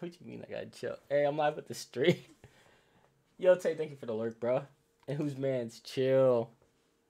what you mean I gotta chill? Hey, I'm live with the stream. Yo, Tay, thank you for the lurk, bro. And whose man's chill?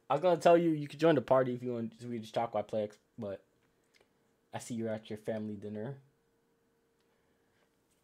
I was gonna tell you you could join the party if you want. We just talk about Plex, but I see you're at your family dinner.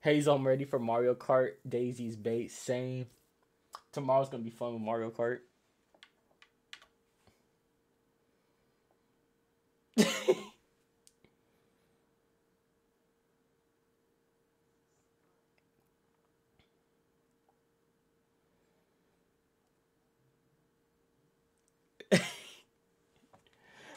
Hazel, I'm ready for Mario Kart. Daisy's bait, same. Tomorrow's gonna be fun with Mario Kart.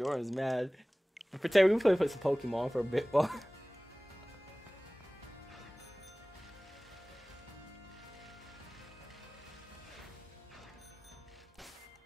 Jordan's mad. Pretend we can play put some Pokemon for a bit more.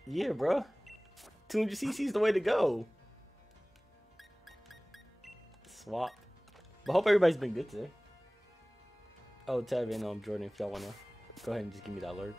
yeah, bro. 200 CC is the way to go. Swap. But hope everybody's been good today. Oh, Tev, I know I'm Jordan if y'all wanna go ahead and just give me that lurk.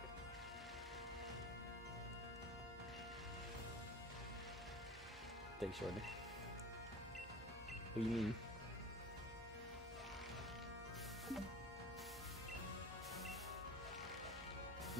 Jordan. What do you mean?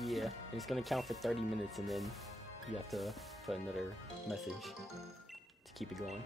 Yeah, it's gonna count for 30 minutes and then you have to put another message to keep it going.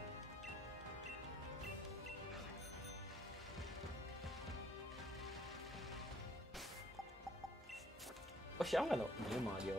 Oh shit, I don't got no game audio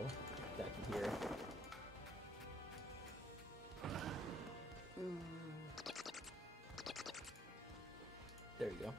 that I can hear. Hmm. There you go.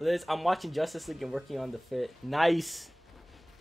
Liz, I'm watching Justice League and working on the fit. Nice.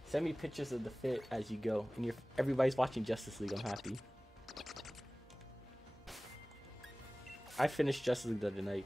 Send me pictures of the fit as you go. And you're everybody's watching Justice League. I'm happy. I finished Justice League the other night.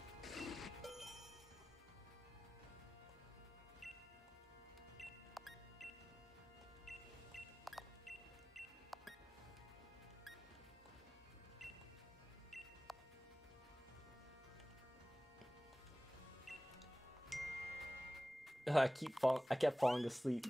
I keep fall I kept falling asleep.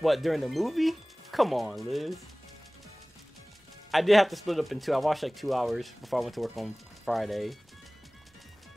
What during the movie? Come on, Liz. I did have to split up in two. I watched like two hours before I went to work on Friday.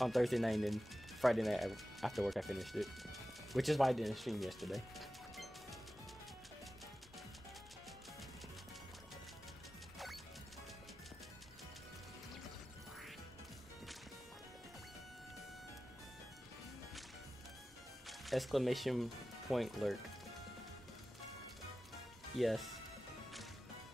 On Thursday night and then Friday night after work I finished it. Which is why I didn't stream yesterday. Exclamation point lurk. Yes.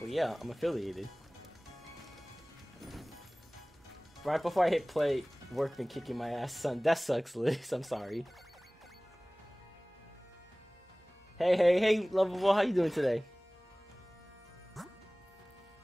Well, yeah, I'm affiliated. Right before I hit play, work been kicking my ass, son. That sucks, Liz. I'm sorry. Hey, hey, hey, lovable, how you doing today?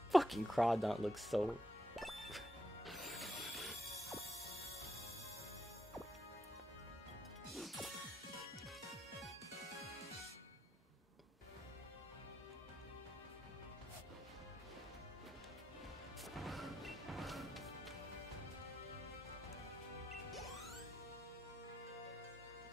Fucking Crawdaunt looks so...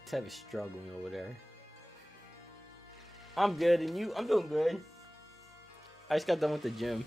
Tev is struggling over there. I'm good, and you? I'm doing good. I just got done with the gym.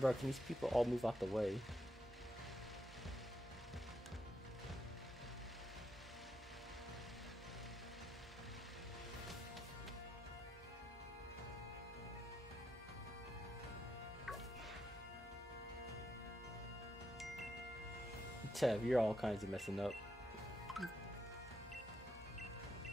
Bro, can these people all move out the way? Tev, you're all kinds of messing up.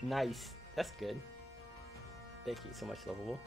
Nice. That's good. Thank you so much, Lovable.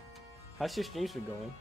How's your streams been going?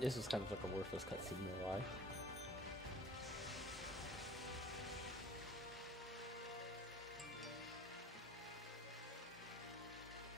This was kind of like a worthless cutscene, in my lie.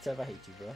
Tev, I hate you, bro.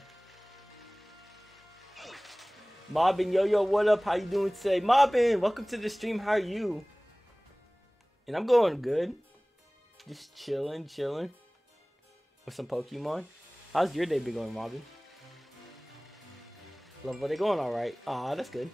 Mobbin, yo, yo, what up? How you doing today? Mobbin, welcome to the stream. How are you? And I'm going good. Just chilling, chilling. With some Pokemon. How's your day been going, Mobbin? Love, are they going alright? Aw, that's good.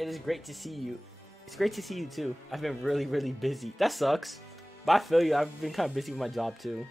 It is great to see you. It's great to see you too. I've been really, really busy. That sucks. But I feel you. I've been kind of busy with my job too.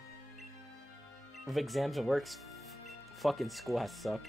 With exams and works, fucking school has sucked.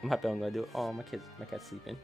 I'm happy I'm gonna do it. Oh, my kid's my cat's sleeping.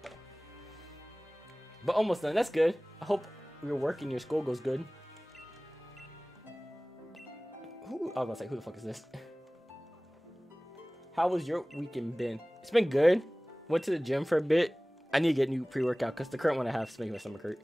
But almost done. That's good. I hope your work and your school goes good. Who? I was gonna say, who the fuck is this? How was your weekend been? It's been good. Went to the gym for a bit. I need to get new pre-workout because the current one I have is making my stomach hurt.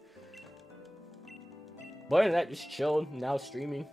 But other that, just chill. Now streaming.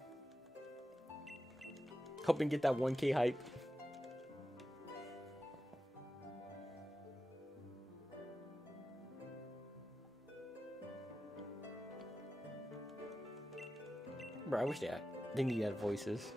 Hoping to get that 1k hype. Bro, I wish they had, had voices.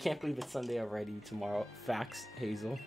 Can't believe it's Sunday already tomorrow. Facts, Hazel.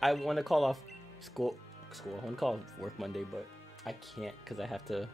I want to call off school. School. I want to call off work Monday, but I can't because I have to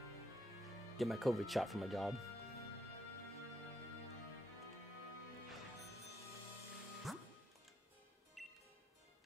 get my COVID shot for my job.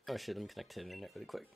Oh shit, let me connect to the internet really quick.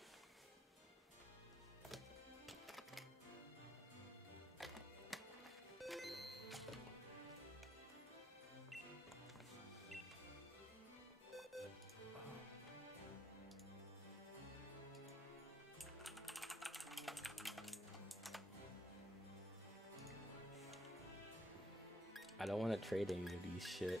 Shit.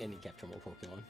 Any capture more Pokemon.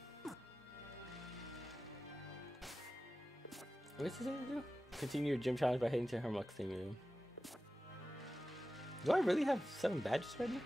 What's this do? Continue your gym challenge by heading to Hammerlocke's thing room. Do I really have seven badges ready?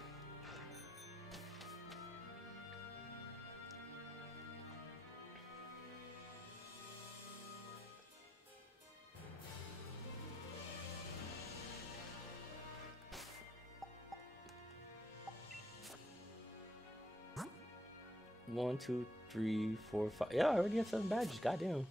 One, two, three, four, five. Yeah, I already have seven badges. Goddamn.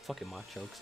Fucking my chokes.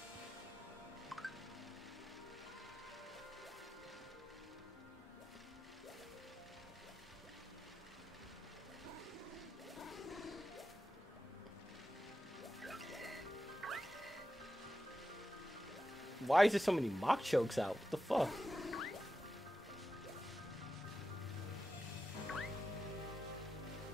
Why is there so many Machokes out? What the fuck?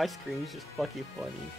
My screen is just fucking funny.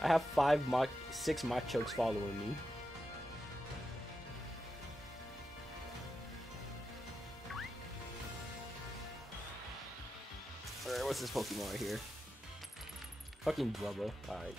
I have five Mach, six Machokes following me. Alright, what's this Pokemon right here? Fucking Blubbo. Alright.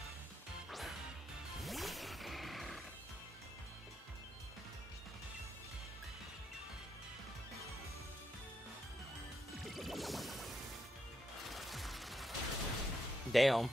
Damn.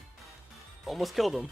Almost killed him.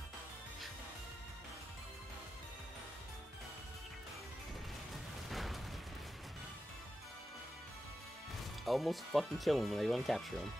Almost fucking kill him when they want to capture him.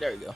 There we go.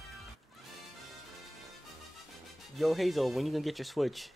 Yo, Hazel, when you gonna get your Switch?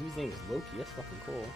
Dude's name is Loki. That's fucking cool.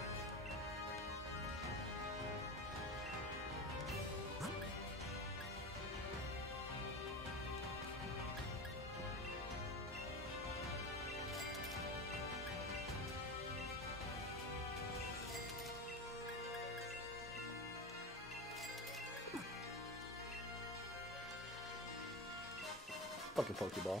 Pokeball.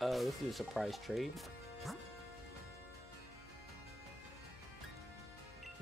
Uh, let's do a surprise trade.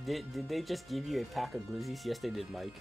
Did, did they just give you a pack of glizzies? Yes, they did, Mike.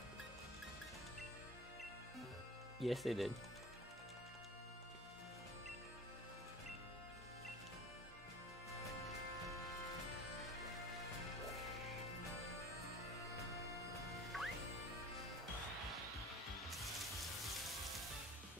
Yes, they did.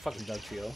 Fucking Dugtrio.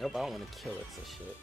Nope, I don't want to kill it, so shit.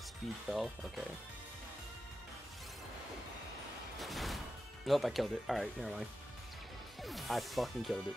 Speed fell, okay. Nope, I killed it. Alright, never mind. I fucking killed it.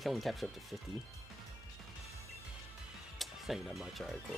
Can only capture up to 50. I think that much. Alright, cool.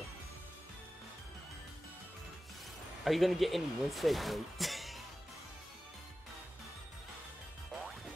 Are you gonna get any wins today?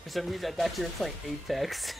For some reason, I thought you were playing Apex.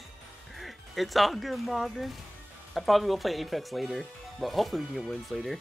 it's all good, Marvin. I probably will play Apex later, but hopefully we can get wins later.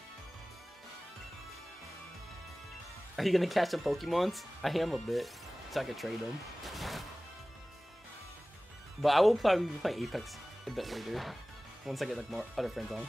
Are you gonna catch some Pokemons? I am a bit, so I can trade them. But I will probably be playing Apex a bit later, once I get like more other friends on.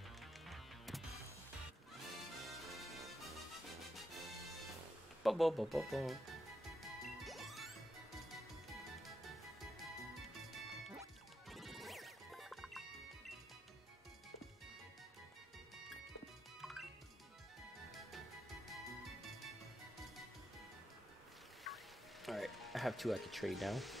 Two I could trade now.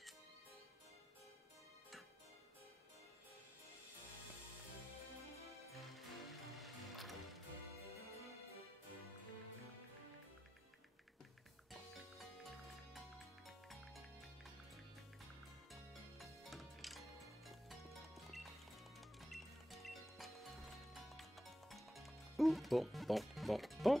Boom, boom, boom, boom.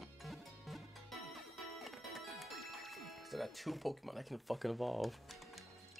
Still got two Pokemon I can fucking evolve.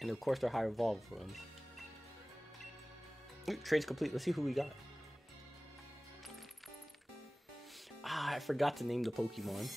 And of course they're high evolved ones. Ooh, trade's complete. Let's see who we got. Ah, I forgot to name the Pokemon.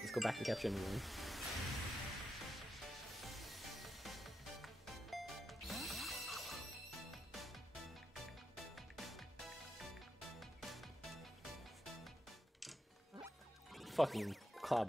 Let's go back and capture a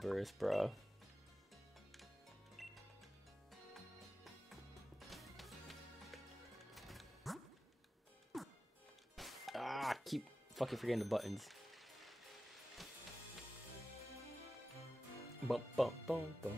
clobberers, bro. Ah, keep fucking forgetting the buttons. Bum bum bum bum.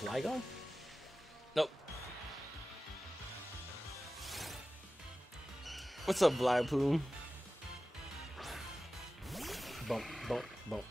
Flygon? Nope. What's up, Vileplume? Bump, bump, bump.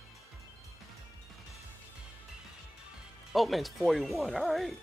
Oh, man's 41. Alright.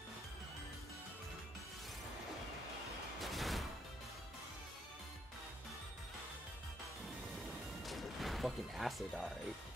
fucking acid, alright. I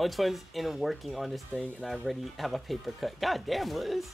Only twins in working on this thing, and I already have a paper cut. God damn, Liz.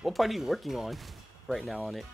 What part are you working on right now on it?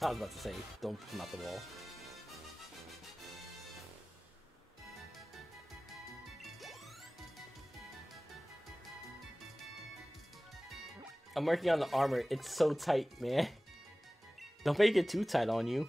I was about to say, don't come out the wall. I'm working on the armor. It's so tight, man. Don't make it too tight on you.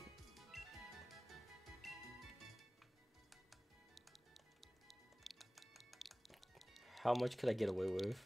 How much could I get away with?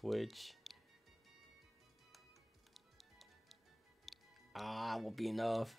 Twitch. Ah, won't be enough.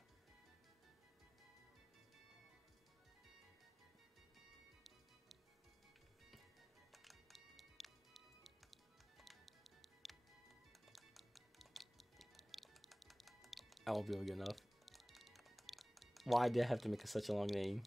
I won't be get enough. Why did I have to make such a long name?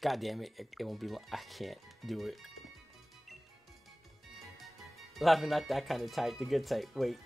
God damn it, it, it won't be, I can't do it. Laughing not that kind of type, the good type. Wait.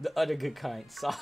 The other good kind. Saw.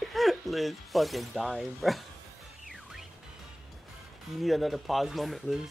Liz fucking dying, bro. You need another pause moment, Liz.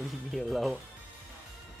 Leave me alone.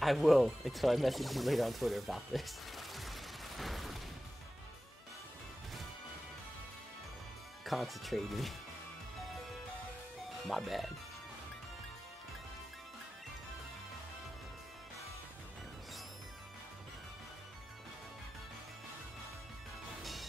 I will until I message you later on Twitter about this. Concentrating. My bad.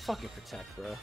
Fucking protect, bro.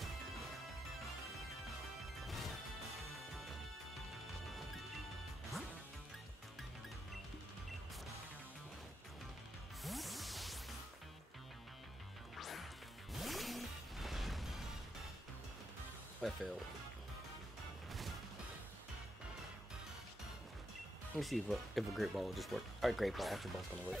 See if a, if a great ball will just work. Alright, great ball, ultra ball's gonna work.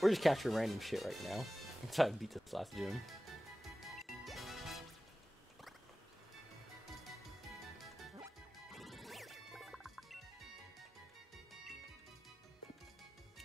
We're just capturing random shit right now. I beat this last gym.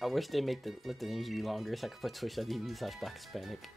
I wish they make the let the names be longer so I could put twitch.tv slash black Hispanic.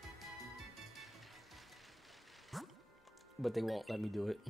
But they won't let me do it.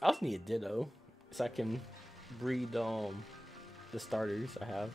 I also need a ditto so I can breed um the starters I have.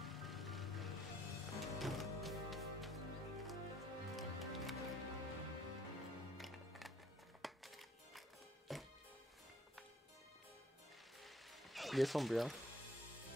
One, bro.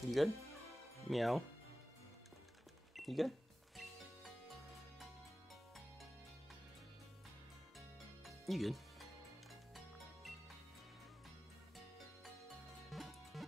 You good? Meow. You good? You good?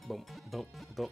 Boom, boom, boom.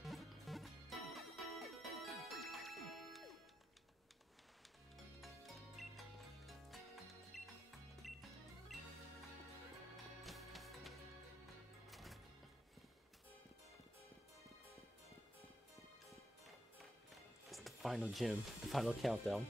Gym, the final countdown.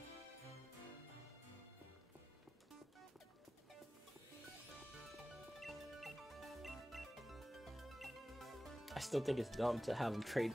I still think it's dumb to have him trade,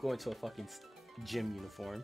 go into a fucking gym uniform.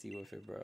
Fancy with it, bro.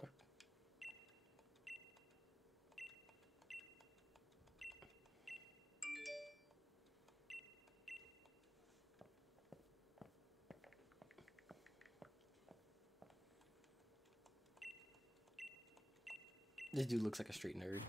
This dude looks like a straight nerd.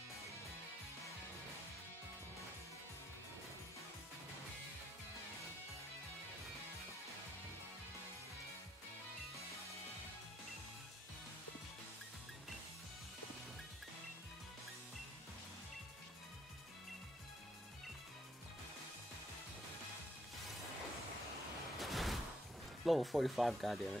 Level 45, goddammit.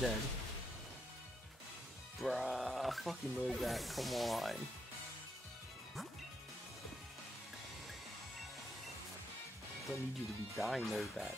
Dead. Bruh, fucking move that, come on. Don't need you to be dying there that.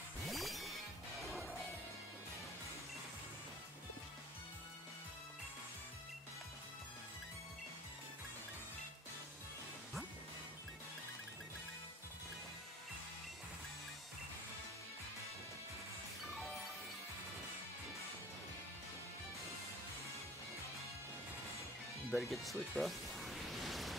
Better get the switch, bro.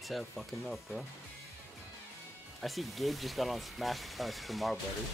So fucking up, bro. I see Gabe just got on Smash uh, Super Mario Brothers.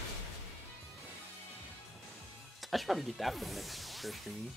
I should probably get that for the next stream.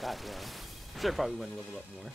God damn. Should probably went and leveled up more.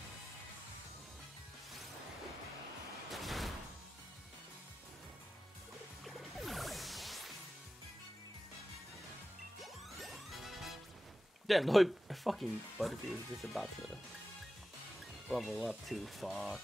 Damn, no, fucking Butterfree is just about to level up too. Fuck.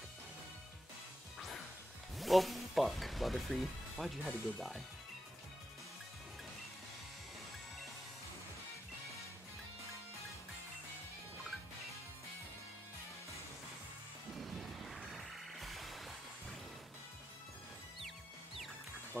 Well, fuck, Butterfree. Why'd you have to go die?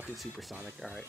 Fucking supersonic, alright.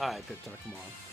Alright, Pupitar, come on.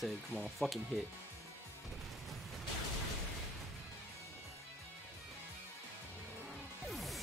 Say? Come on, fucking hit.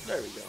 There we go.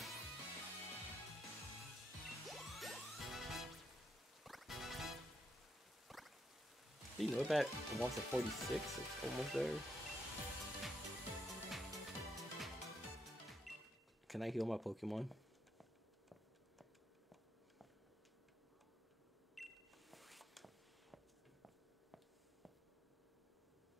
Do you know that once at 46, it's almost there? Can I heal my Pokemon?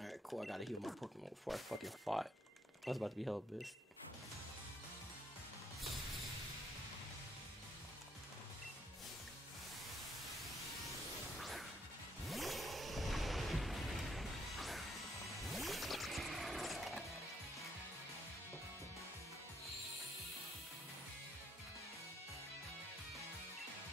Alright, cool. I gotta heal my Pokemon before I fucking fight. I was about to be hell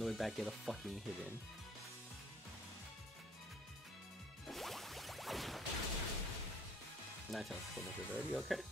pissed. way back get a fucking hit in. Nine times four meters already, okay.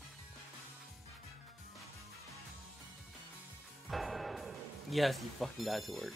Yes, you fucking got to work.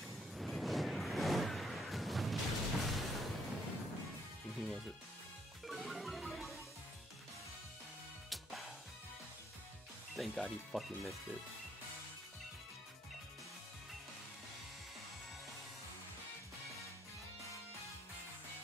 He it. Thank God he fucking missed it.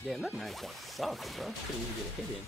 Damn, that shot sucks, bro. Couldn't even get a hit in.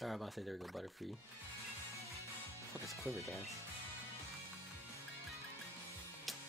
Alright, I'm about to say there we go, Butterfree. Fuck is Quiver Dance?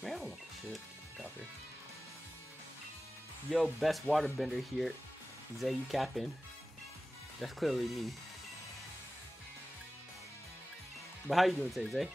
Man, I don't want this shit. Yo, best waterbender here. Zay, you capping. That's clearly me. But how you doing today, Zay?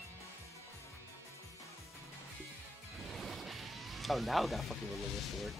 Oh, now I got fucking religious to work.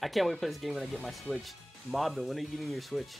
I can't wait to play this game when I get my Switch. Mobbin, when are you getting your Switch?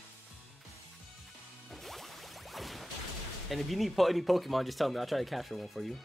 And if you need po any Pokemon, just tell me. I'll try to capture one for you.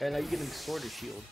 And are you getting Sword or Shield?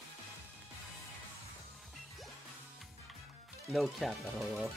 No cap, lol.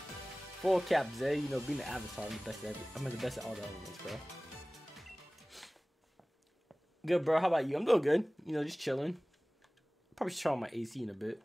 Full cap, Zay. You know, being the Avatar, I'm the best at every I'm the best at all the elements, bro. Good, bro. How about you? I'm doing good. You know, just chilling. Probably try on my AC in a bit.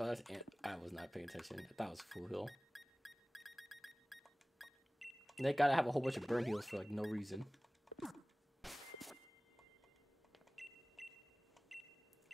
Oh, that's Ant. I was not paying attention. I thought it was Full Heal. They gotta have a whole bunch of burn heals for like no reason.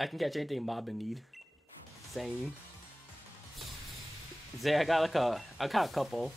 I can catch anything Mob in need. Same. Zay, I got like a, I got a couple.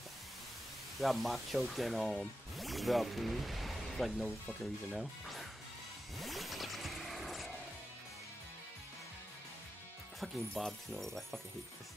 I got Machoke and um. For like no fucking reason now. Fucking Bob Snow, I fucking hate this.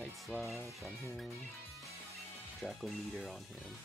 Night Slash on him. Draco Meteor on him.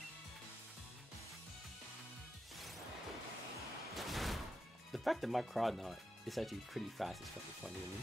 The fact that my Crawdaunt is actually pretty fast is fucking funny to me.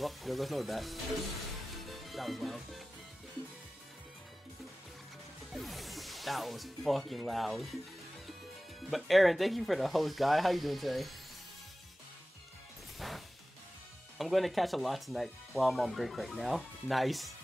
Well, there goes Noibat. That was loud. That was fucking loud. But Aaron, thank you for the host, guy. How you doing today? I'm going to catch a lot tonight while I'm on break right now. Nice.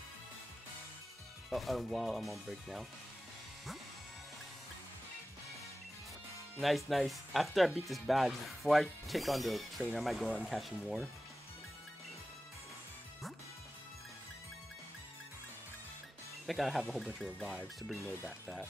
Oh, uh, while I'm on break now. Nice, nice. After I beat this badge, before I take on the trainer, I might go out and catch more. I think I have a whole bunch of revives to bring Noah back that.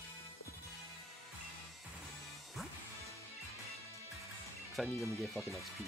Cause I need them to get fucking XP.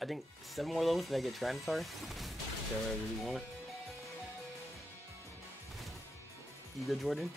I think seven more levels and I get Tyranitar. Is that what I really want? You good, Jordan?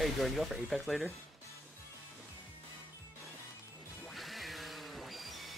Hey Jordan, you go for Apex later?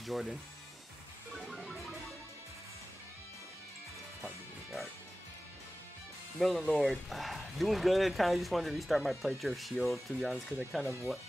Jordan. Alright. Merlin Lord, doing good. Kind of just wanted to restart my playthrough of Shield, to be honest, because I kind of what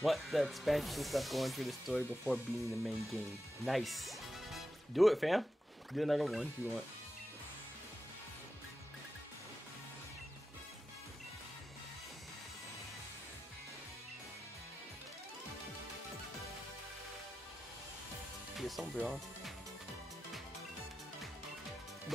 what the expansion stuff going through the story before beating the main game. Nice. Do it, fam. Do another one if you want.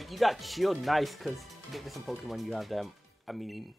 You got shield nice because there's some Pokemon you have them. I mean,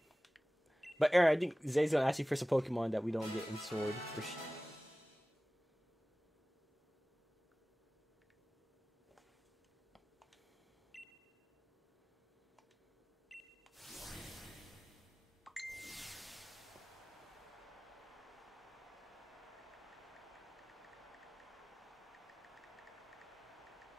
but Aaron, I think Zay's gonna ask you for some Pokemon that we don't get in Sword for.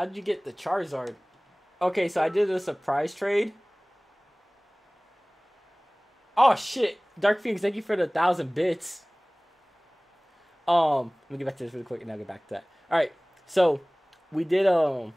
How did you get the Charizard? Okay, so I did a surprise trade. Oh shit, Dark Phoenix, thank you for the thousand bits. Um, let me get back to this really quick, and I'll get back to that. All right, so we did um,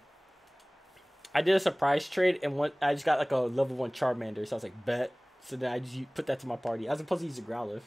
I did a surprise trade, and one I just got like a level one Charmander, so I was like bet. So then I just put that to my party. I was supposed to use a Growlithe.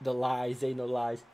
The lies, they no lies.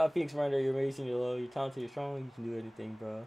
Uh, Phoenix Rider, you're amazing, you're low, you're talented, you're strong, you can do anything, bro.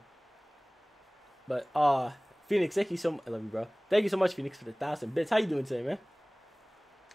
But, uh, Phoenix, thank you so much. I love you, bro. Thank you so much, Phoenix, for the thousand bits. How you doing today, man?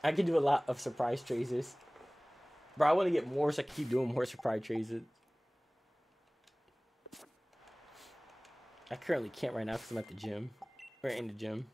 I can do a lot of surprise traces. Bro, I want to get more so I can keep doing more surprise traces. I currently can't right now because I'm at the gym. We're in the gym.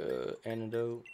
Uh, antidote.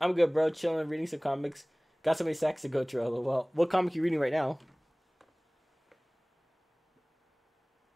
I'm good, bro. Chilling, reading some comics. Got so many sacks to go through. Well, what comic you reading right now?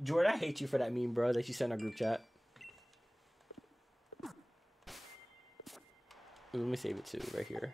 Jordan, I hate you for that meme, bro, that you sent our group chat. Let me save it too, right here.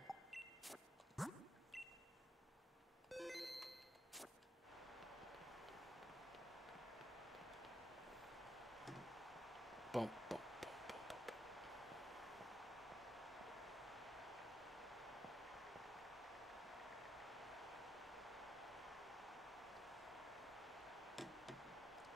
Bump, bump.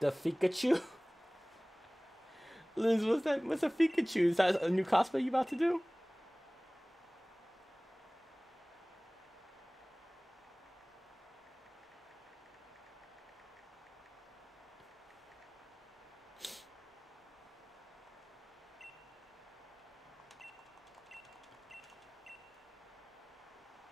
The Pikachu? Liz, what's that? What's a Pikachu? Is that a new cosplay you about to do?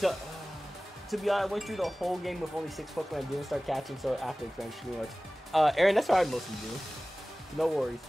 So, uh, to be honest, I went through the whole game with only six Pokemon. I didn't start catching so after expansion pretty much. Uh, Aaron, that's what I mostly do. No worries.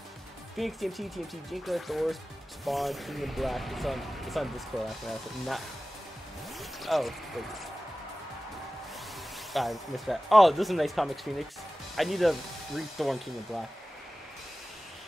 Phoenix TMT, TMT, Jinkler, Thor, Spawn, King and Black. It's on, it's on Discord after that. So not. Oh, wait. I missed that. Oh, this is a nice comics, Phoenix. I need to read Thorn, King and Black.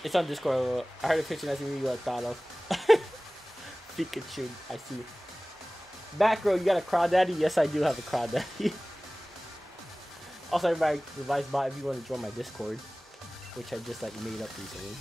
It's on Discord. I heard a picture and I see thought of. Pikachu, I see. Back row, you got a crawdaddy? Yes, I do have a crawdaddy. also, everybody, device bot if you want to join my Discord, which I just like made up recently.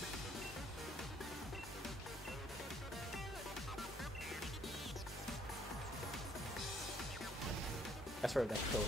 That's right, that's cool.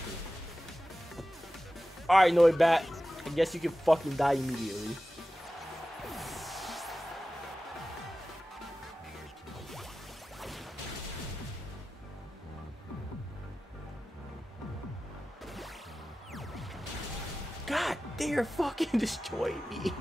Alright, Noibat. I guess you can fucking die immediately. Fucking destroying me.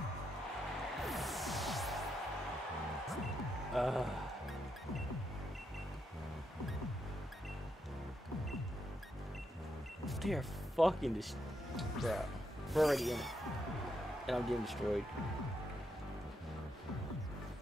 Uh. They are fucking destroyed. Bro, we're already in it. And I'm getting destroyed.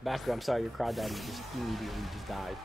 Backer, I'm sorry, your crowd daddy just immediately just died.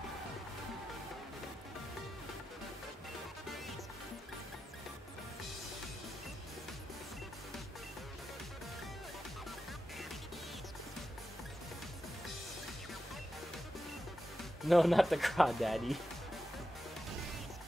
No, not the crawdaddy.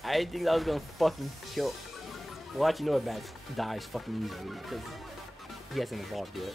I didn't think I was gonna fucking kill. Well, actually, no, Bat dies fucking easily because he hasn't evolved yet.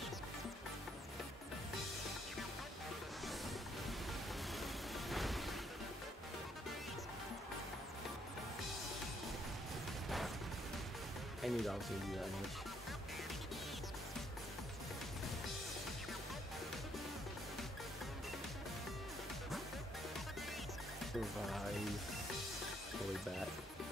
I knew that was gonna do that much.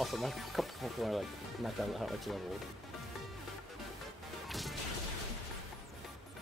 Also, a couple people are like not that much level.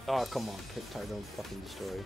Oh, ah, come on, Pupitar, don't fucking destroy.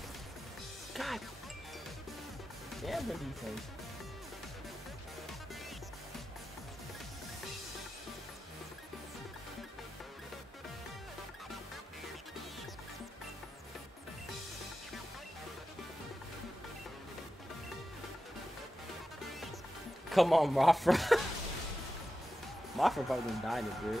Come on, Mothra. Mothra probably gonna die in a bit.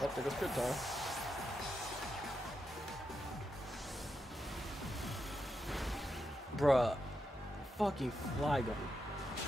Oh, there goes Cryptar. Bruh. Fucking Flygon.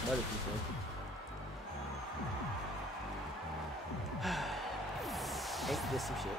What is he say? Ain't this some shit?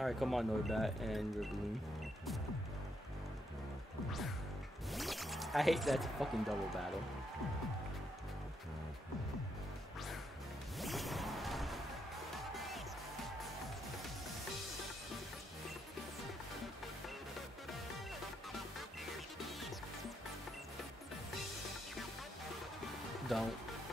Alright, come on, Noibat and Rillaboom. I hate that fucking double battle.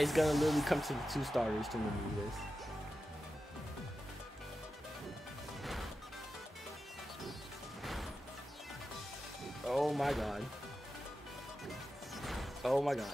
It's gonna literally come to the two starters to win this. Oh my god. Oh my god.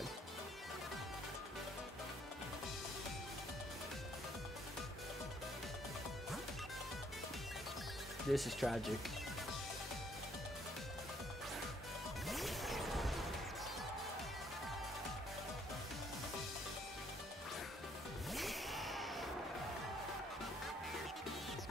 This is tragic.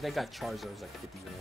They got Charizard's like 51.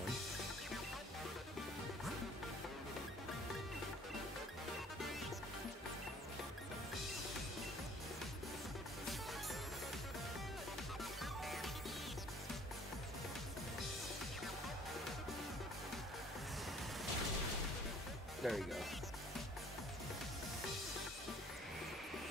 There you go.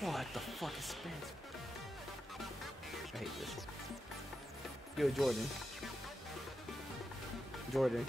What the fuck is Spence? I hate this. Yo, Jordan. Jordan.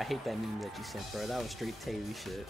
I hate that meme that you sent, bro. That was straight Taylor shit.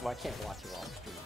Well, I can't watch it while I'm streaming,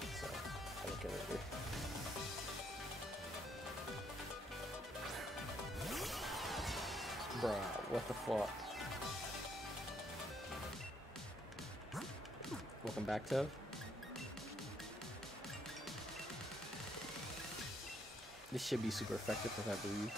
This should be super effective if I believe.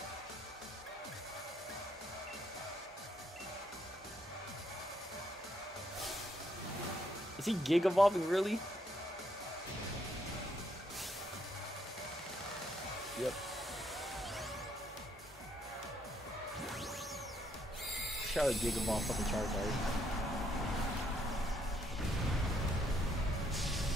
Is he gig evolving really? Yep. Shout out Gig Evolve fucking Charizard.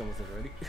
Almost there already.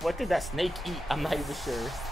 what did that snake eat? I'm not even sure.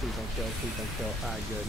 Please don't kill, please don't kill. Alright, good.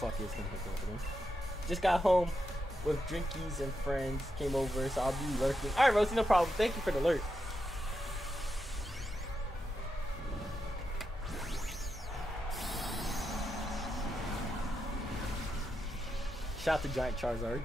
Fuck it, it's gonna hit both of. Just got home with drinkies and friends. Came over, so I'll be lurking. Alright, Rosie, no problem. Thank you for the alert. Shout out to Giant Charizard.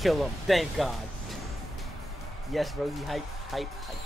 Kill him. Thank God. Yes, Rosie, hype, hype, hype.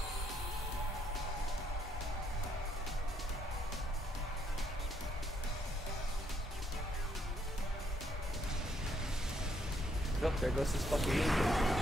Oh, there goes this fucking ninja.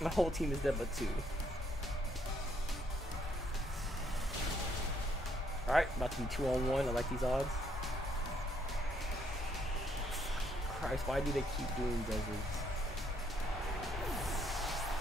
My whole team is dead but two. Alright, about to be two on one. I like these odds. Why do they keep doing deserts?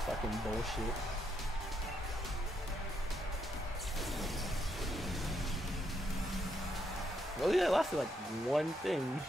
Fucking bullshit. Really, that lasted like one thing.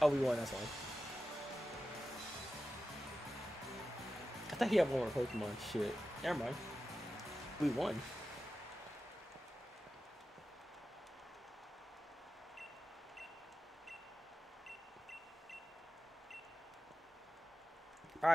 Oh, we won, that's why. I thought he had one more Pokemon. Shit. Never mind. We won.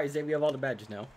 Alright, Zay, we have all the badges now.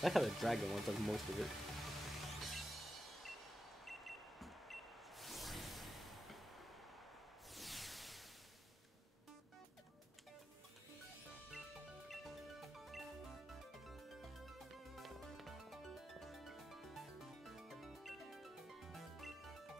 I like how the dragon one like most of it.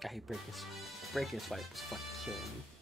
I hate breaking breaking fight was fucking killing me.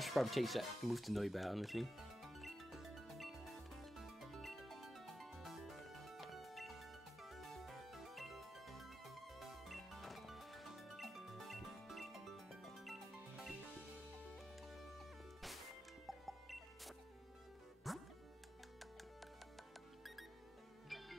I should probably change that move to Noibat, honestly.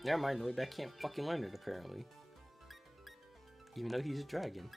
Never mind, Noibat can't fucking learn it, apparently. Even though he's a dragon.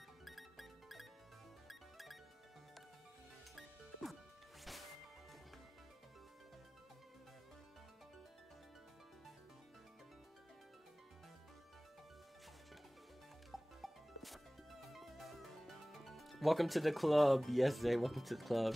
Welcome to the club. Yes, Zay, welcome to the club.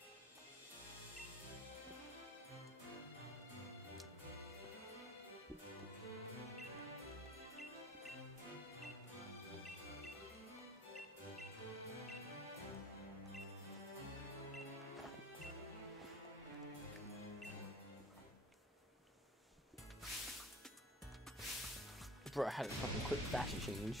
Had a fucking quick fashion change.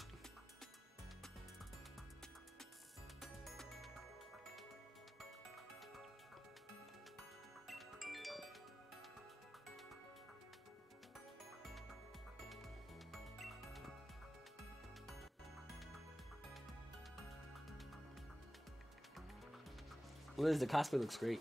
Liz, the cosplay looks great.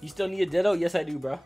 You still need a ditto? Yes, I do, bro.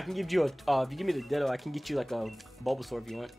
I can give you a, uh, if you give me the ditto, I can get you like a Bulbasaur if you want.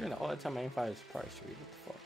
You're all the time I ain't find a surprise trade. What the fuck?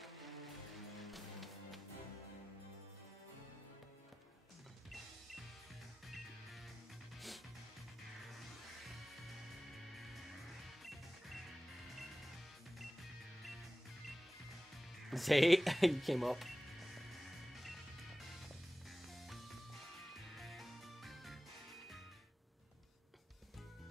Zay, you came up.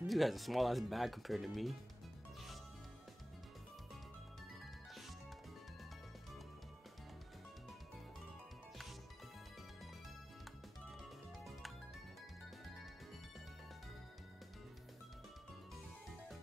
You has a small ass bag compared to me.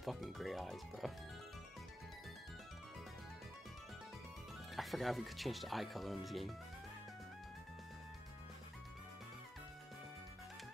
Fucking gray eyes, bro. I forgot if we could change the eye color in this game.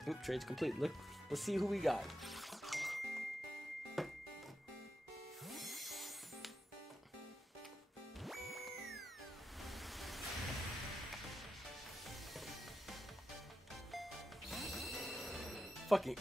Oop, trade's complete. Look, let's see who we got.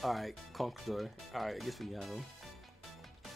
Alright, Conqueror. Alright, I guess we have him.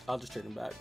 I'll just trade him back.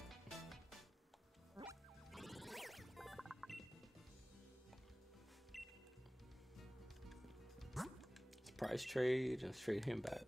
Surprise trade and trade him back.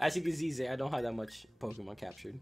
As you can see, I don't have that much Pokemon captured.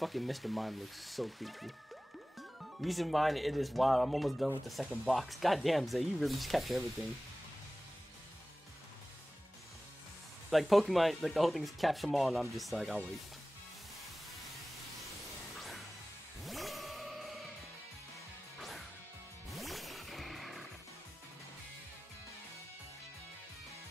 Fucking Mr. Mime looks so creepy. Reason mine, it is wild. I'm almost done with the second box. God damn, Zay, you really just capture everything. Like Pokemon, like the whole thing's capture them all, and I'm just like, I'll wait.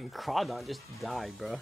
Fucking Crawdaunt just died, bro.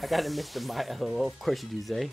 I gotta miss the my LOL. Of course you do, Zay.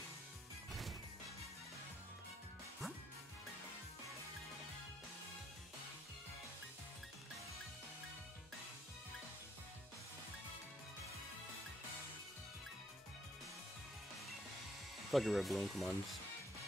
Fucking Red Balloon, come on. Just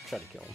try to kill him.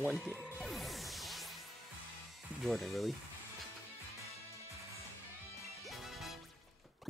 One hit. Jordan, really?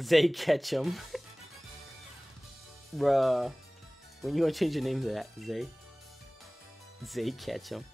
Zay Ketchum. Bruh. When you gonna change your name to that, Zay? Zay Ketchum.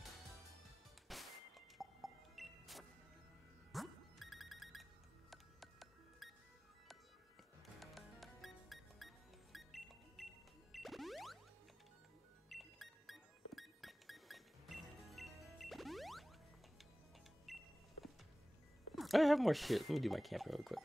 Shit. Let me do my camping real quick.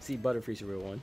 See, Butterfree's a real one.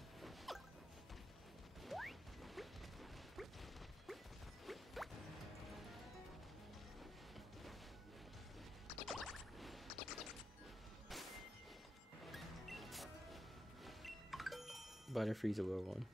tree's a one.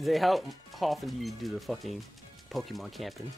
Zay, how often do you do the fucking Pokemon camping?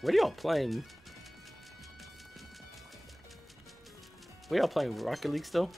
What are y'all playing? We all playing Rocket League still?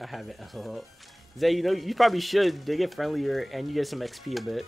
I haven't. Zay, you know, you probably should. They get friendlier and you get some XP a bit.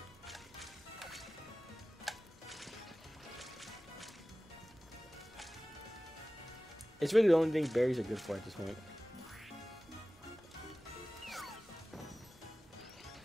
It's really the only thing berries are good for at this point.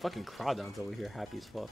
Fucking Crawdaunt's over here happy as fuck.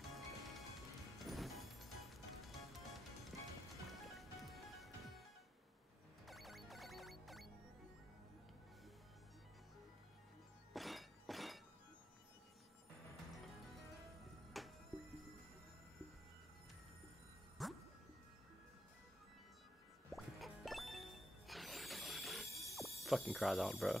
Bro.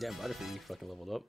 Damn, Butterfree, you fucking leveled up.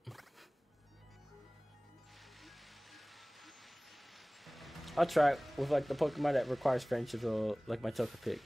I'll try it with like the Pokemon that requires friendship, or like my Togepi.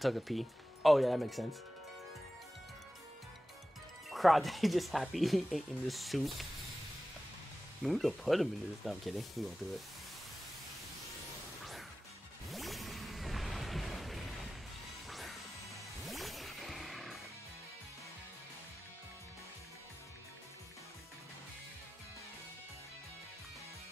Togepi. Oh yeah, that makes sense. Crawdaddy just happy he ate in the soup. I mean, we could put him in this. No, I'm kidding. We won't do it.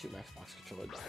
Shoot Max Box controller died.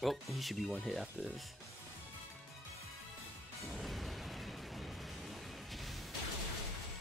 Well, oh, he should be one hit after this.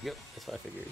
Yep, that's what I figured.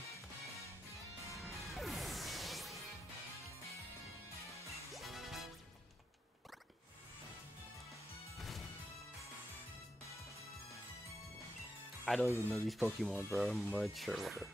I don't even know these Pokemon, bro. Mud sure whatever.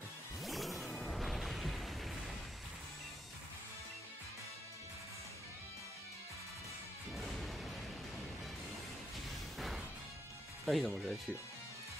Oh, he's almost dead. Shoot.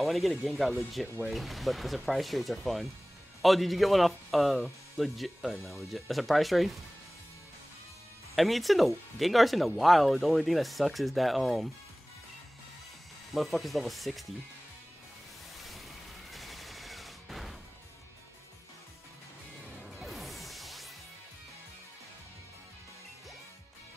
I want to get a Gengar legit way, but the surprise trades are fun. Oh, did you get one off? Uh, legit. Uh, no, legit. A surprise trade. I mean, it's in the Gengar's in the wild. The only thing that sucks is that um, motherfucker's level sixty.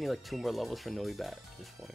Need like two more levels for Noibat at this point.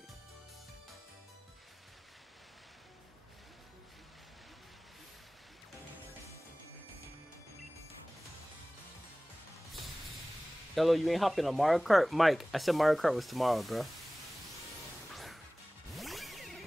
Hello, you ain't hopping on Mario Kart? Mike, I said Mario Kart was tomorrow, bro.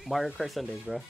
Mario Kart Sundays, bro.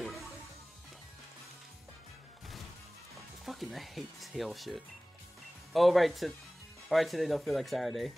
Shit. Fucking, I hate this hail shit. Oh, right, to, alright, today don't feel like Saturday.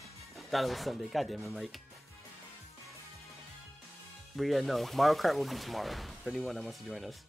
Thought it was Sunday. God damn it, Mike. But yeah, no, Mario Kart will be tomorrow for anyone that wants to join us.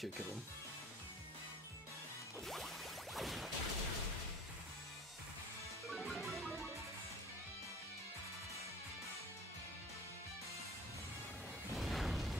should kill him.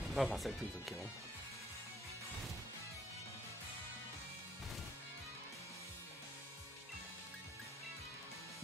If I myself, please don't kill him.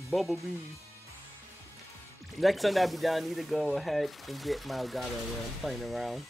Bubble Bumblebee. Next time that be down, I need to go ahead and get my Elgato. I'm playing around.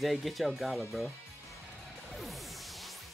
Zay, get your Elgato, bro.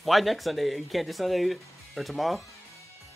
Why next Sunday? You can't do Sunday or tomorrow?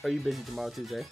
Or are you busy tomorrow, Tuesday?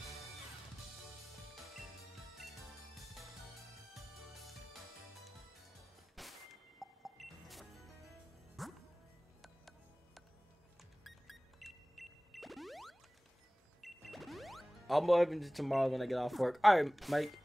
I'll go open tomorrow when I get off work. Alright, Mike.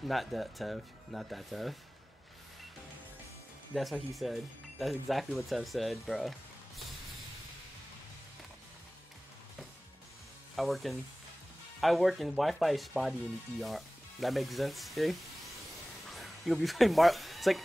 Not that tough. Not that tough. That's what he said. That's exactly what Tev said, bro. I work in I work in Wi-Fi spotty in the ER. That makes sense, eh? You'll be playing Mar it's like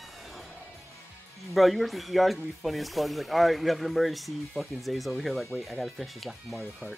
Bro, you work in ER is gonna be funny as fuck. It's like, alright, we have an emergency. Fucking Zay's over here. Like, wait, I gotta finish this lap Mario Kart.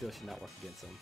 Steel should not work against him.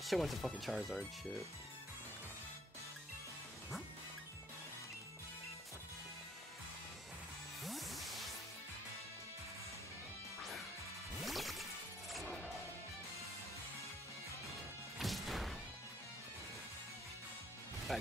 Shit went to fucking Charizard shit.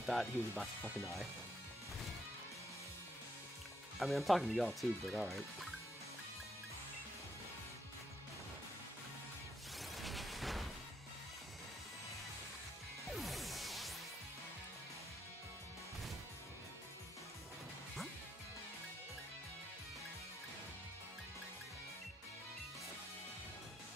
Thought he was about to fucking die. I mean, I'm talking to y'all too, but alright.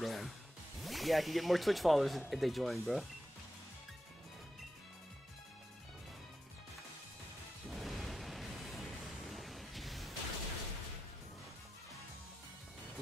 Damn. Yeah, I can get more Twitch followers if they join, bro.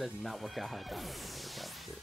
Does not work out how I thought it work out. Shit.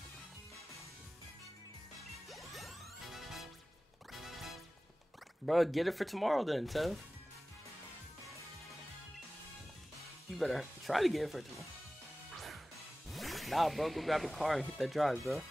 Bro, get it for tomorrow then, Tev. You better try to get it for tomorrow. Nah, bro, go grab a car and hit that drive, bro.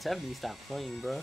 Tev to stop playing, bro.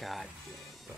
God damn, bro.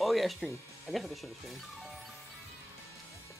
Oh yeah, stream. I guess I should have streamed.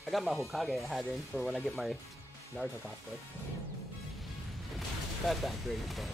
I got my Hokage hat in for when I get my Naruto cosplay. That's Not that great, but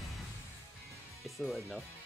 it's still enough.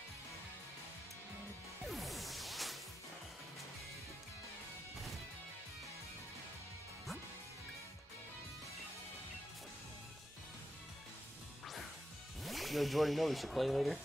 Yo, Jordan, know we should play later.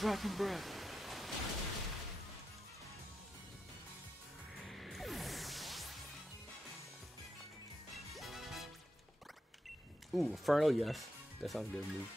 Dragon Breath. Ooh, Inferno, yes. That sounds good move.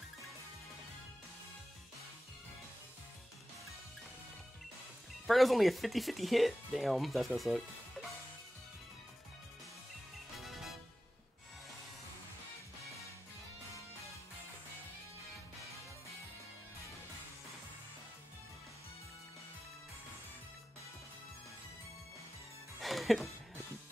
Inferno's only a 50-50 hit? Damn, that's gonna suck.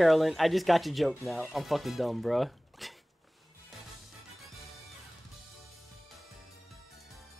Carolyn, I just got your joke now. I'm fucking dumb, bro.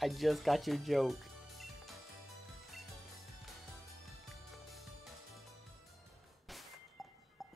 I just got your joke.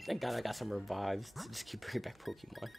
Thank God I got some revives to just keep bringing back Pokemon.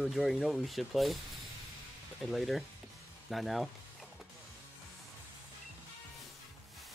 Yo, Jordan, you know what we should play? later. Not now.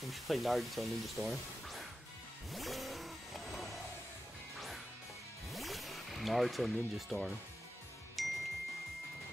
We should play Naruto Ninja Storm. Naruto Ninja Storm.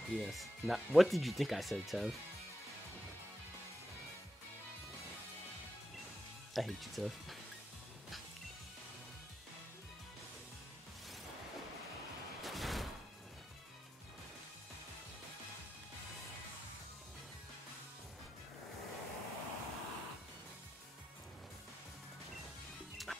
Yes. Not. What did you think I said, Tev? I hate you, Tev.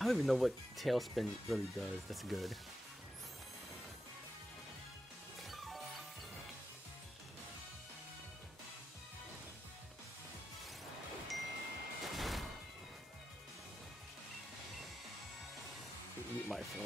I don't even know what Tailspin really does. That's good. Mute my phone.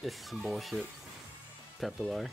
This is some bullshit. Pupitar.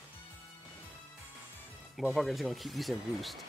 Motherfuckers gonna keep using Roost.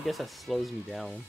I guess that slows me down.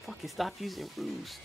Fucking stop using Roost.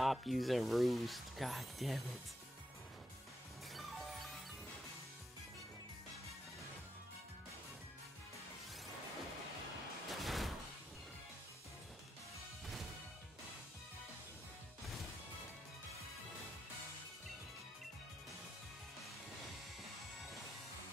Stop using Roost. God damn it.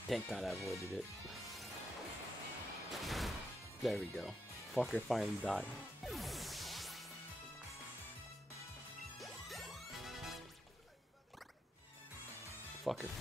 Thank God I avoided it. There we go. Fucker finally died.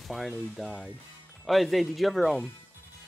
Finally died. Alright, Zay, did you ever um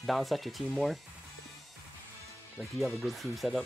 balance out your team more? Like, do you have a good team set up?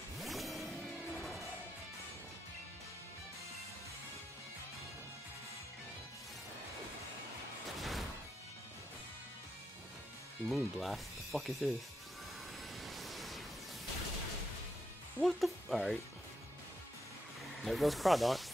Moonblast? The fuck is this? What the? Alright. There goes Crawdaunt.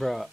Bruh,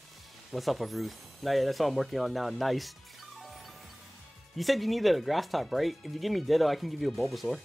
what's up with Ruth? Nah, yeah, that's what I'm working on now. Nice. You said you needed a grass type, right? If you give me Ditto, I can give you a Bulbasaur.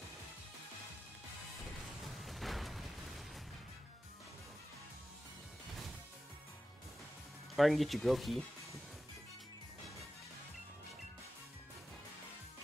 Or I can get you Grookey.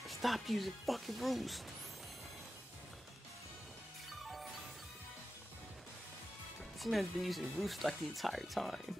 Stop using fucking Roost. This man's been using Roost like the entire time.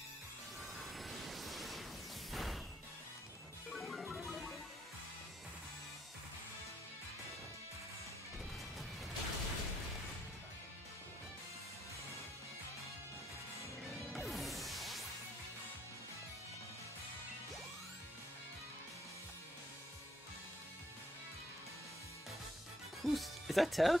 Is that Tev?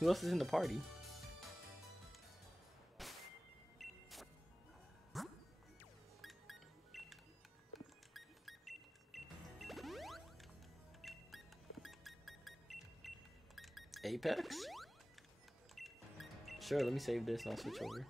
Who else is in the party? Apex? Sure, let me save this and I'll switch over.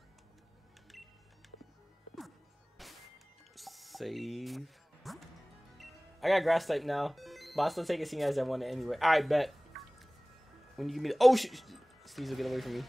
Save. I got grass type now. But I'll still take it seeing as I want it anyway. Alright, bet. When you give me the- Oh shit! Steve's will get away from me.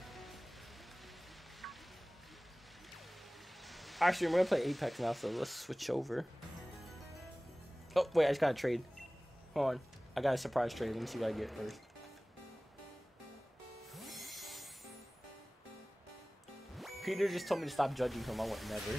Actually, we're gonna play Apex now, so let's switch over. Oh, wait, I just got a trade. Hold on. I got a surprise trade. Let me see what I get first. Peter just told me to stop judging him. I would never.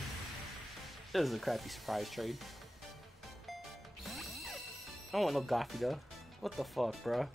This is a crappy surprise trade. I don't want no Goffy though. What the fuck, bro?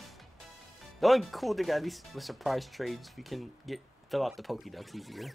The only cool thing at least with surprise trades, we can get fill out the Pokédex easier.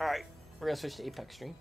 Alright, we're gonna switch to Apex Stream.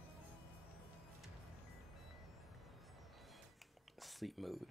Sleep mode.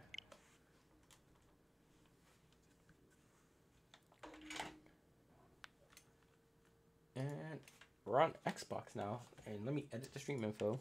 And we're on Xbox now. And let me edit the stream info.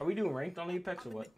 Are we doing ranked on Apex or what?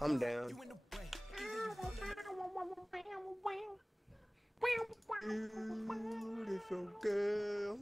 I'm down. Beautiful girl.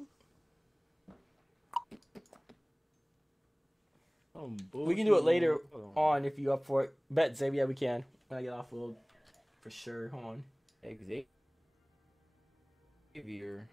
We can do it later on. on if you up for it. Bet Xavier, yeah, we can. When I get off, we'll for sure. Hold on. Xavier.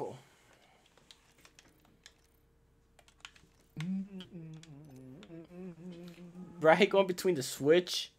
Alright, cool. Bro, I hate going between the Switch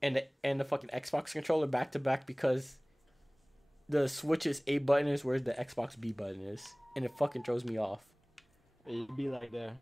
and the and the fucking Xbox controller back to back because the Switch's A button is where the Xbox B button is, and it fucking throws me off. It'd be like that.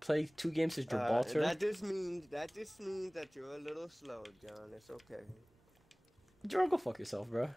Play two games as Uh, Gibraltar. that just means that just means that you're a little slow, John. It's okay. John, go fuck yourself, bro.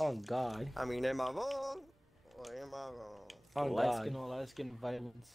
Oh God. I mean, am I wrong or am I wrong? Oh light God. skin on light skin violence.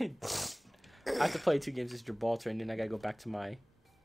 I have to play two games as Gibraltar, and then I gotta go back to my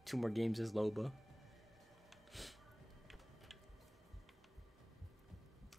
two more games as Loba.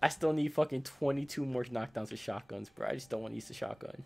I still need fucking 22 more knockdowns with shotguns, bro. I just don't want to use the shotgun.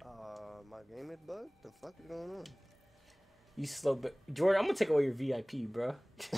Uh, my game bugged. The fuck is going on? You slow, but Jordan, I'm gonna take away your VIP, bro.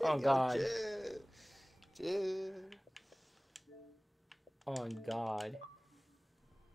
Oh, Yo, God. Chill. Chill. On God,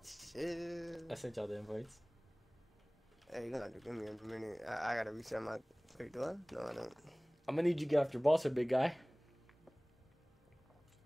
Chill. I sent y'all the invites. Hey, you gotta have to give me a minute. I, I gotta reset my. Wait, do I? No, I don't. I'm gonna need you to get off your balls, big guy.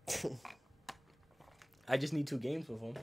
I just need two games with him.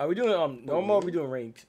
Are we doing um normal? Or are we doing ranked?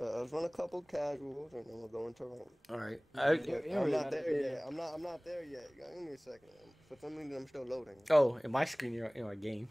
Uh, let's run a couple casuals and then we'll go into rank. All right. Yeah, I, I'm not not there there yet. yet. I'm not. I'm not there yet. Give me a second. For some reason, I'm still loading. oh, in my screen, you're in our game.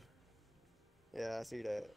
Yeah, I see that.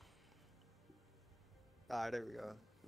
Alright, there we go.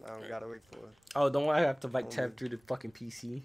Now we gotta wait for it. Oh, don't worry, I have to like tab through the fucking PC.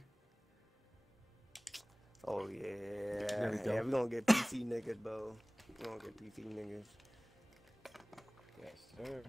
Oh yeah. There we go. Yeah, we gonna get PC niggas, bro. We gonna get PC niggas. Yes, sir.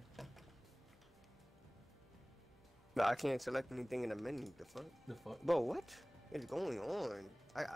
But I can't select anything in the menu. The fuck, The fuck? bro? What is going on? I, I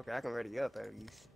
okay. I can ready up at least.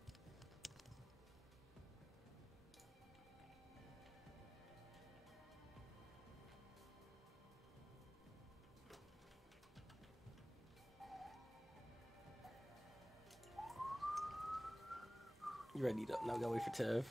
You ready up? Now gotta wait for Tev.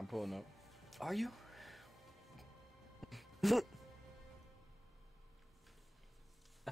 I'm pulling up. Are you? I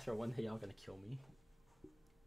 swear one day y'all gonna kill me.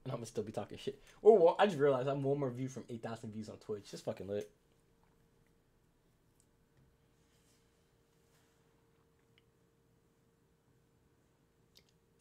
And I'm gonna still be talking shit. Or well, I just realized I'm one more view from 8,000 views on Twitch. Just fucking lit.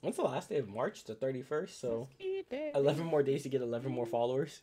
When's the last day of March? The 31st? So 11 more days to get 11 more followers.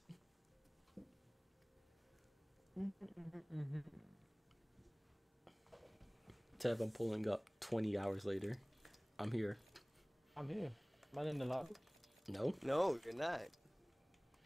Mm-hmm, mm-hmm, mm-hmm. Tev, I'm pulling up 20 hours later. I'm here. I'm here. Am I in the lobby? No? No, you're not.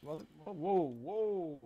Whoa, whoa, whoa!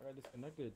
I got disconnected.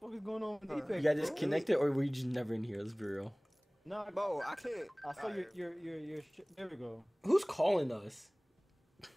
What is going on with Huh. Apex? You got disconnected, or were you just never in here? Let's be real. No, Bro, I can't. I saw your your your your. Sh- there we go. Who's calling us?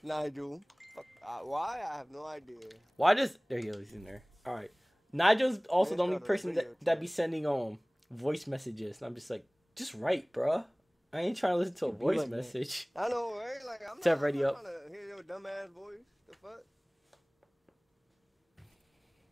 Nigel. Fuck, uh, why? I have no idea. Why does there he is? In there. All right. Nigel's also the only person that that be sending um voice messages, and I'm just like, just write, bruh. I ain't trying to listen to a voice like that. message. I know, right? Like, I'm Tap not, ready I'm up. not trying to hear your dumb ass voice. The fuck?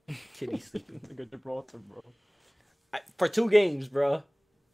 Kitty sleeping Look at Gibraltar, bro. I, for two games, bro.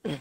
Then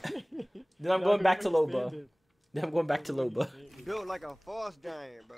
I'm Now going back to Loba. expanded. Then I'm going back to Loba. Built like a false giant, bro.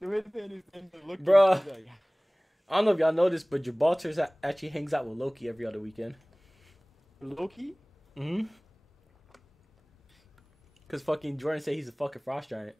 The way they these things looking, Bruh. like, I don't know if y'all noticed, but Gibraltar's a- actually hangs out with Loki every other weekend. Loki? Mm-hmm. Cause fucking Jordan said he's a fucking frost giant.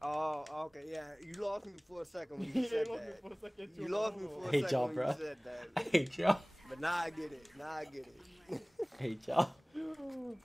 Oh, okay, yeah. You lost me for a second when Yeah, you said look that. for a second, You lost me for a Hey, second y'all, when bro. you said I that. hate y'all. But now I get it. Now I get it. I hate y'all.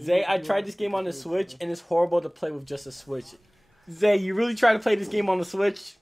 Zay, I tried this game on the Switch and it's horrible to play with just a Switch. Zay, you really try to play this game on the Switch?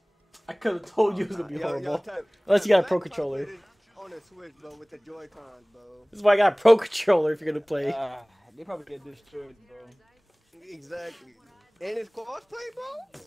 I could have told you it was gonna be Yo, yo, horrible. type- Unless you got a pro controller. this On the Switch, bro, with the Joy Cons, bro. This is why I got a pro controller if you're gonna play. Ah, they probably get destroyed, bro. Exactly. And it's cosplay, bro.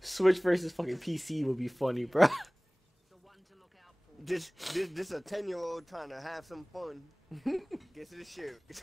Switch versus fucking PC would be funny, bro. this, this, this a ten year old trying to have some fun. Gets his shit.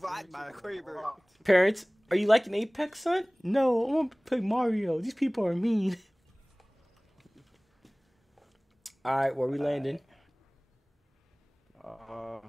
Right by the Kraber. Parents, are you liking Apex, son? No, I want to play Mario. These people are mean. Alright, where we landing? Uh,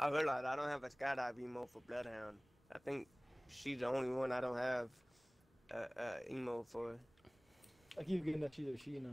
I realized I don't have a skydive emo for Bloodhound. I think she's the only one I don't have uh, uh, emo for. I keep getting that she's a she now.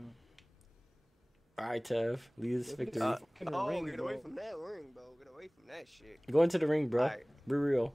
Alright, Tev. Lead us victory. this fucking Oh, ring, get away bro. from that ring, bro. Get away from that shit. Go into the ring, bro. Alright. Be real.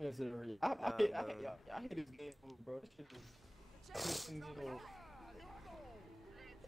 Yes, it is. I, I, hate, I, I hate this game, bro. This shit is.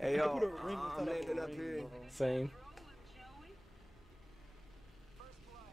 Hey, yo, put a ring I'm inside of a landing up ring, here. bro. Same.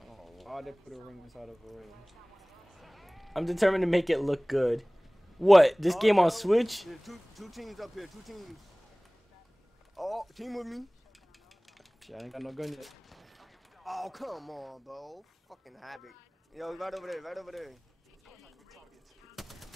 Oh, why they put a ring inside of a ring? I'm determined to make it look good. What? This Oh, game on Switch? There's two, two teams up here. Two teams. Oh, team with me. Shit, I ain't got no gun yet. Oh, come on, bro. Fucking havoc. Yo, right over there. Right over there.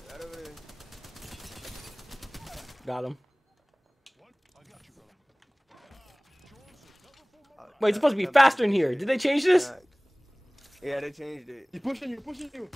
Right over there. Got him. Wait, it's supposed to be faster in here. Did they change this? Yeah, they changed it. He's pushing you, pushing you.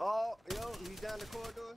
Oh, yo, he's down the corridor.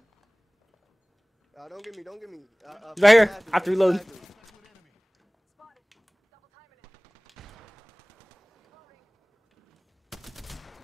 Uh, don't get me, don't get me. Uh, uh, Right here, faster, after faster, reload.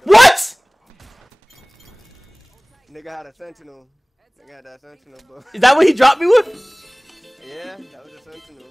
What? Nigga had a sentinel. Nigga had that sentinel, bro. Is that what he dropped me with? yeah, that was a sentinel.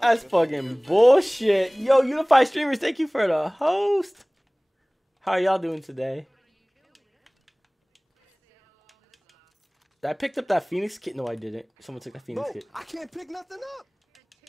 That's fucking bullshit. Yo, Unified Streamers, thank you for the host. How are y'all doing today? I picked up that Phoenix kit. No, I didn't. Someone took the Phoenix Bro, kit. I can't pick nothing up.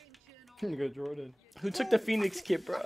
Nigga Jordan. Who took the Phoenix kit, bro?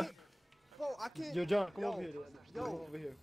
Bro, I can't. Yo, John, come Yo, over here. yo. Come over here.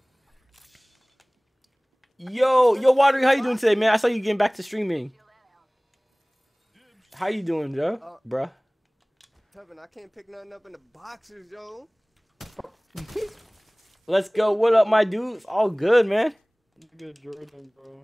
Yo, yo, Watery, how you doing today, man? I saw you getting back to streaming. How you doing, Joe? Uh, Bruh. Kevin, I can't pick nothing up in the boxes, yo. Let's go. What up, my dudes? All good, man. Nigga Jordan, bro.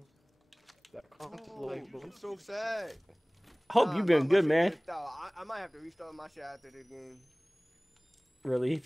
That conflict, Oh, bro. I'm so sad. Hope Nah, you my- been good, man. I, I might have to restart my shit after this game. Really?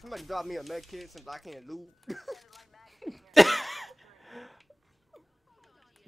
Somebody drop me a med kit since I can't loot.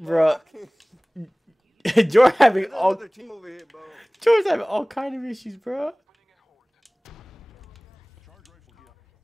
Bruh. I can't- George having There's all another team over here, bro. George having all kind of issues, bro.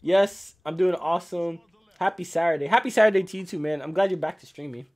Yes, I'm doing awesome. Happy Saturday. Happy Saturday to you too, man. I'm glad you're back to streaming.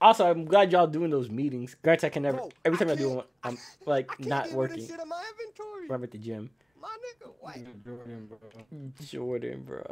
Also, I'm glad y'all doing those meetings. Granted, I can never. Bro, Every time I, do one, I'm like can't not get rid of working. shit in my inventory. when I'm at the gym. My nigga, wait. Nigga Jordan, bro. Jordan, bro.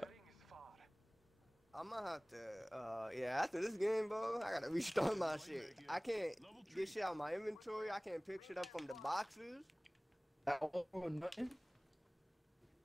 I'm gonna have to, uh, yeah, after this game, bro, I gotta restart my shit. I can't get shit out of my inventory. I can't pick shit up from the boxes. At all nothing?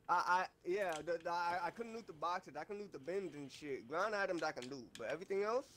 I, I yeah, the, the, I, I couldn't loot the boxes. I can loot the bins and shit. Ground items I can loot, but everything else,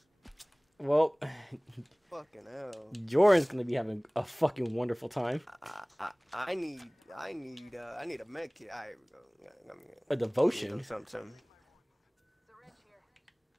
Well, fucking hell. Jordan's gonna be having a fucking wonderful time. I, I, I need, I need, uh, I need a med kit. All right, here we go. Yeah, let me, A devotion. something, something.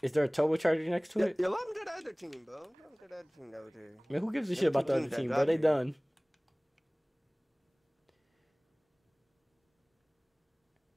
Is there a turbocharger next to Yeah, it? yeah, welcome to the other team, bro. Welcome to the other team over there. Man, who gives a Yeah, shit about the other team, bro? They done.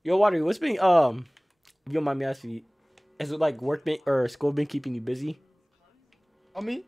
Yo, Watery, what's been um? If you don't mind me asking, has it like work been or school been keeping you busy? On me?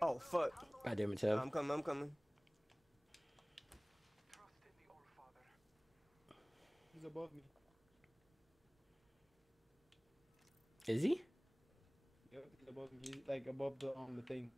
Oh fuck! God damn it, Tev. I'm coming. I'm coming. he's above me. Is he? Yep, he's above me. He's like above the um the thing.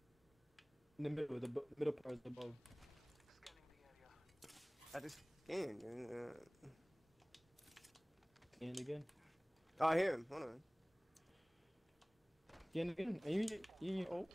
In the middle, the bu- middle part is above. I just scanned. Uh, And again. oh, I hear him. Hold on. Again, again. And you, you, you, oh.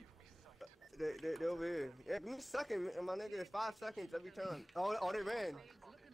They, they, they over here. Yeah, give me a second, my nigga. Five seconds every time. Oh, oh, they ran.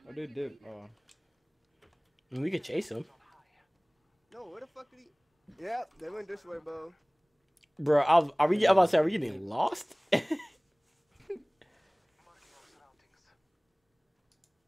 Oh, they did. Oh. I mean, we could chase him, No, where the fuck did he? Yep, they went this way, bro. bro. I was, are we? I'm about to say, are we getting lost?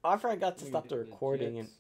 I forgot to stop the recording and Jets.